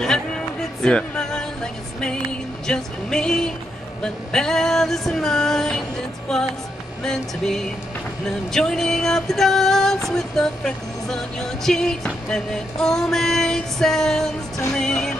And it's Yeah. in mind like it's made just for me. But bear this in mind, it was meant to be. And I'm joining up the dots with the freckles on your cheeks, and it all makes sense to me.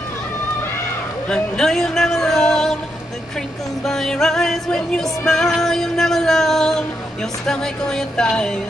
I know you've never loved the crinkles by your eyes when you smile. You've never loved your stomach or your thighs.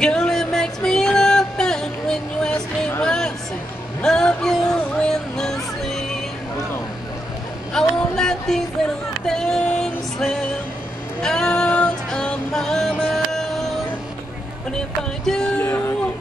Girl, it makes me these little things slip out of my mouth. But if I do,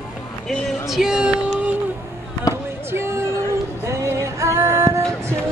it's you. Oh, it's you. They add up to.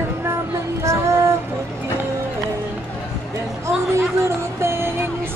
And I'm in love with you. And there's all these little things.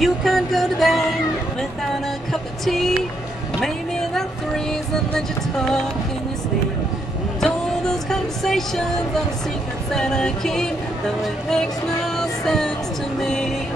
You can't go to bed without a cup of tea. Maybe that's the reason that you talk in your sleep. Conversations are secrets that I keep. Though it makes no sense to me.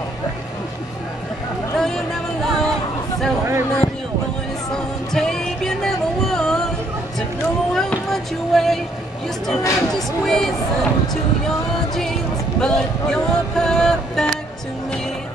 No, you never loved the sound of your voice on tape. You never want to know how much you weigh. You still have to squeeze into your jeans, but you're perfect to me.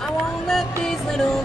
I won't let these little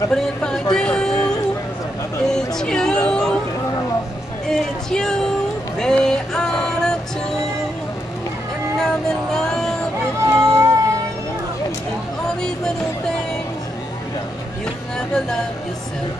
But if I do, it's you, it's you, they are up to. And I'm in love with you. And all these little things, you'll never love yourself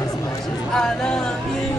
as much as I love you.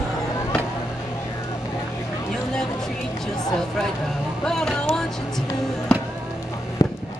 You'll never treat yourself right now, but I want you to.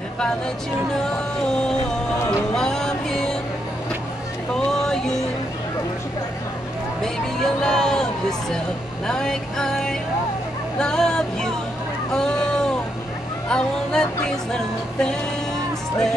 If I let you know I'm here for you, maybe you'll love yourself like I love you. Oh, I won't let these little things slip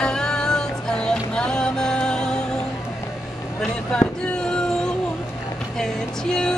out of my mouth. But if I do, it's you,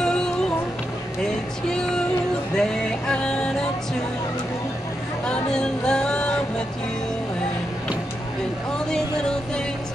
it's you they add up to. I'm in love with you and, and all these little things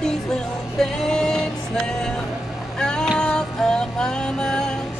these little things slip out of my mind.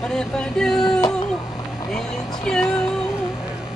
But if I do, it's you,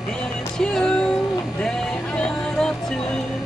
it's you They I'm up to.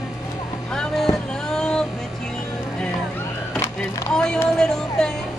I'm in love with you and, and all your little things.